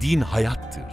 Din hayattır.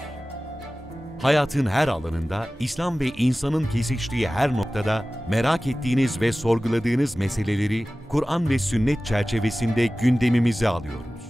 Hayatın her alanında, İslam ve insanın kesiştiği her noktada merak ettiğiniz ve sorguladığınız meseleleri Kur'an ve sünnet çerçevesinde gündemimize alıyoruz.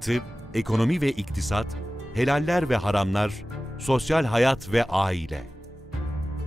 Tıp, ekonomi ve iktisat, helaller ve haramlar, sosyal hayat ve aile.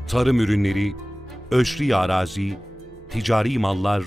Tarım ürünleri, öşri arazi, ticari mallar,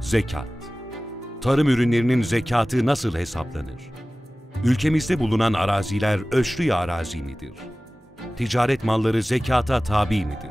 zekat. Tarım ürünlerinin zekatı nasıl hesaplanır? Ülkemizde bulunan araziler öşri arazi midir? Ticaret malları zekata tabi midir?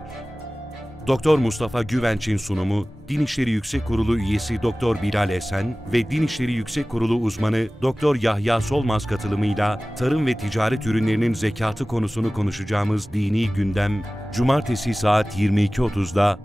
Doktor Mustafa Güvenç'in sunumu, Din İşleri Yüksek Kurulu üyesi Doktor Bilal Esen ve Din İşleri Yüksek Kurulu uzmanı Doktor Yahya Solmaz katılımıyla tarım ve ticaret ürünlerinin zekatı konusunu konuşacağımız dini gündem, Cumartesi saat 22.30'da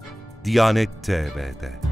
Diyanet TV'de.